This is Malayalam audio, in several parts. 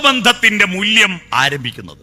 കുടുംബബന്ധത്തിന്റെ മൂല്യം ആരംഭിക്കുന്നത്.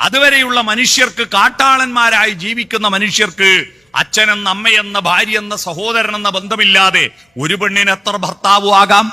അതുവരെയുള്ള മനുഷ്യർക്ക് കാട്ടാളന്മാരായി ജീവിക്കുന്ന മനുഷ്യർക്ക് അച്ഛനെന്ന അമ്മയെന്ന ഭാര്യ എന്ന സഹോദരൻ എന്ന ബന്ധമില്ലാതെ ഒരു പെണ്ണിന് എത്ര ഭർത്താവും ആകാം?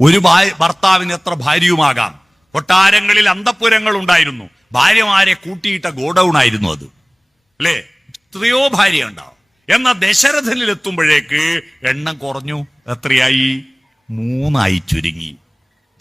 ഒരു ഭർത്താവിന് എത്ര ഭാര്യയുമാകാം കൊട്ടാരങ്ങളിൽ അന്തപ്പുരങ്ങൾ ഉണ്ടായിരുന്നു. ഭാര്യമാരെ കൂട്ടിയിട്ട ഗോഡൌൺ ആയിരുന്നു അത്. അല്ലേ? എത്രയോ ഭാര്യ ഉണ്ടാവും. എന്ന ദശരഥനിൽ എത്തുമ്പോഴേക്ക് എണ്ണം കുറഞ്ഞു. എത്രയായി? മൂന്നായി ചുരുങ്ങി.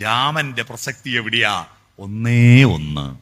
രാമന്റെ പ്രസക്തി എവിടെയാ? ഒന്നേ ഒന്ന്.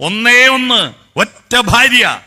ഒന്നേ ഒന്ന്. ഒറ്റ ഭാര്യ.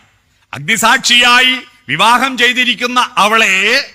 അഗ്നിസാക്ഷിയായി വിവാഹം ചെയ്തിരിക്കുന്ന അവളെ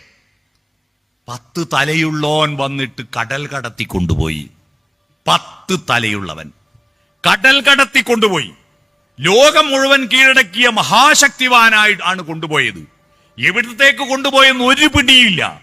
പത്ത് തലയുള്ളവൻ വന്നിട്ട് കടൽ കടത്തി കൊണ്ടുപോയി പത്ത് തലയുള്ളവൻ. കടൽ കടത്തി കൊണ്ടുപോയി ലോകം മുഴുവൻ കീഴടക്കിയ മഹാശക്തിവാനായി ആണ് കൊണ്ടുപോയത്. എവിടത്തേക്ക് കൊണ്ടുപോയെന്ന് ഒരു പിടിയില്ല.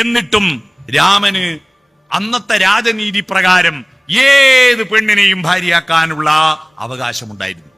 എന്നിട്ടും രാമന് അന്നത്തെ രാജനീതി പ്രകാരം ഏത് പെണ്ണിനെയും ഭാര്യയാക്കാനുള്ള അവകാശമുണ്ടായിരുന്നു.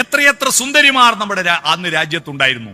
എത്രയെത്ര സുന്ദരിമാർ നമ്മുടെ അന്ന് രാജ്യത്തുണ്ടായിരുന്നു.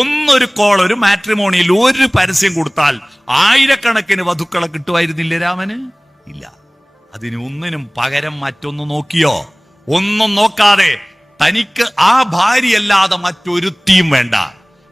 ഒന്നൊരു കോൾ ഒരു മാട്രിമോണിയിൽ ഒരു പരസ്യം കൊടുത്താൽ ആയിരക്കണക്കിന് വധുക്കളെ കിട്ടുമായിരുന്നില്ല രാമന്? ഇല്ല. അതിന് ഒന്നിനും പകരം മറ്റൊന്ന് നോക്കിയോ? ഒന്നും നോക്കാതെ തനിക്ക് ആ ഭാര്യയല്ലാതെ മറ്റൊരുത്തിയും വേണ്ട.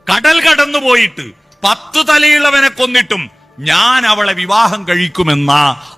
കടൽ കടന്നു പോയിട്ട് പത്ത് തലയുള്ളവനെ കൊന്നിട്ടും ഞാൻ അവളെ വിവാഹം കഴിക്കുമെന്ന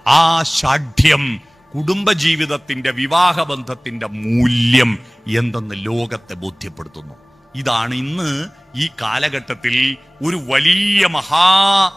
ആ ഷാഠ്യം കുടുംബജീവിതത്തിന്റെ വിവാഹബന്ധത്തിന്റെ മൂല്യം എന്തെന്ന് ലോകത്തെ ബോധ്യപ്പെടുത്തുന്നു. ഇതാണ് ഇന്ന് ഈ കാലഘട്ടത്തിൽ ഒരു വലിയ മഹാ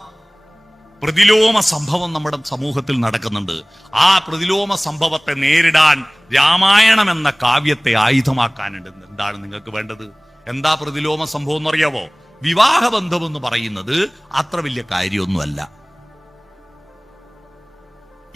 പ്രതിലോമ സംഭവം നമ്മുടെ സമൂഹത്തിൽ നടക്കുന്നുണ്ട്. ആ പ്രതിലോമ സംഭവത്തെ നേരിടാൻ രാമായണം എന്ന കാവ്യത്തെ ആയുധമാക്കാനുണ്ട്. എന്താണ് നിങ്ങൾക്ക് വേണ്ടത്? എന്താ പ്രതിലോമ സംഭവം എന്നറിയാവോ? വിവാഹബന്ധം എന്ന് പറയുന്നത് അത്ര വലിയ കാര്യമൊന്നുമല്ല.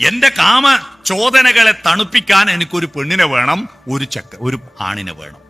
എന്റെ കാമ ചോദനകളെ തണുപ്പിക്കാൻ എനിക്കൊരു പെണ്ണിനെ വേണം ഒരു ചക്ക ഒരു ആണിനെ വേണം.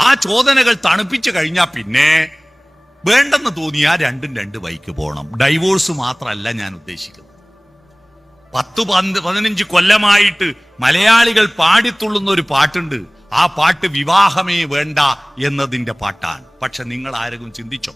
ആ ചോദനകൾ തണുപ്പിച്ചു കഴിഞ്ഞാൽ പിന്നെ വേണ്ടെന്ന് തോന്നിയാ രണ്ടും രണ്ട് വൈക്ക് പോകണം ഡൈവോഴ്സ് മാത്രമല്ല ഞാൻ ഉദ്ദേശിക്കുന്നത്. പത്ത് പന്ത് പതിനഞ്ച് കൊല്ലമായിട്ട് മലയാളികൾ പാടിത്തുള്ളുന്ന ഒരു പാട്ടുണ്ട്. ആ പാട്ട് വിവാഹമേ വേണ്ട എന്നതിന്റെ പാട്ടാണ്. പക്ഷെ നിങ്ങൾ ആരെങ്കിലും ചിന്തിച്ചോ?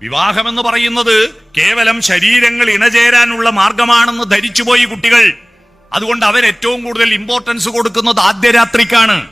വിവാഹം എന്ന് പറയുന്നത് കേവലം ശരീരങ്ങൾ ഇണചേരാനുള്ള മാർഗമാണെന്ന് ധരിച്ചുപോയി കുട്ടികൾ. അതുകൊണ്ട് അവർ ഏറ്റവും കൂടുതൽ ഇമ്പോർട്ടൻസ് കൊടുക്കുന്നത് ആദ്യ രാത്രിക്കാണ്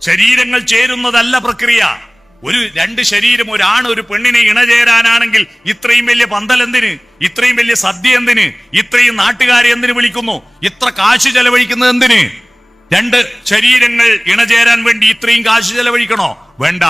ശരീരങ്ങൾ ചേരുന്നതല്ല പ്രക്രിയ. ഒരു രണ്ട് ശരീരം ഒരാണ് ഒരു പെണ്ണിനെ ഇണചേരാനാണെങ്കിൽ ഇത്രയും വലിയ പന്തൽ എന്തിന്? ഇത്രയും വലിയ സദ്യ എന്തിന്? ഇത്രയും നാട്ടുകാരെ എന്തിന് വിളിക്കുന്നു? ഇത്ര കാശ് ചെലവഴിക്കുന്നത് എന്തിന്? രണ്ട് ശരീരങ്ങൾ ഇണചേരാൻ വേണ്ടി ഇത്രയും കാശ് ചെലവഴിക്കണോ? വേണ്ട.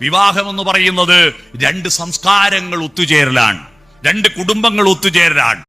വിവാഹം എന്ന് പറയുന്നത് രണ്ട് സംസ്കാരങ്ങൾ ഒത്തുചേരലാണ്. രണ്ട് കുടുംബങ്ങൾ ഒത്തുചേരലാണ്.